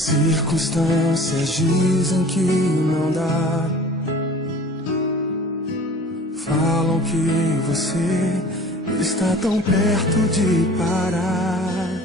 Circunstâncias dizem que não dá. Falam que você está tão perto de parar.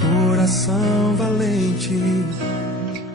Coração valente,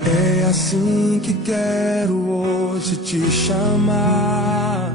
é assim que quero hoje te chamar.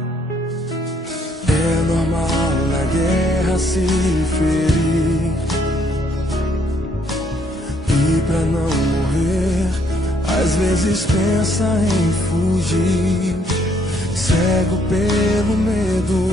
É normal na guerra se ferir. E pra não às vezes pensa em fugir. Cego pelo medo,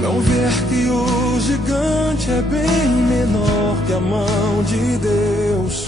não ver que o gigante é bem menor que a mão de Deus.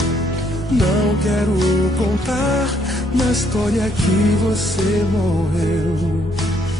Não quero contar na história que você morreu.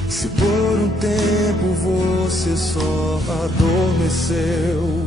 Se por um tempo você só adormeceu,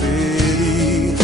ferir.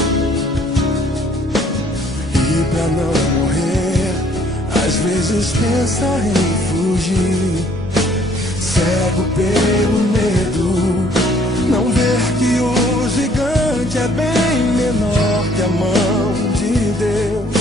E pra não morrer, às vezes pensa em fugir. Cego pelo medo, não ver que o gigante é bem menor que a mão de Deus.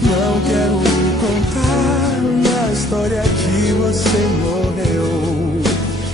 Não quero contar na história que você morreu.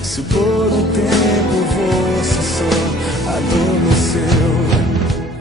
Se por um tempo você só adormeceu.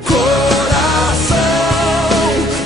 Coração,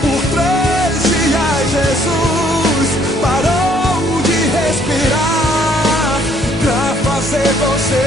por três dias Jesus parou de respirar pra fazer você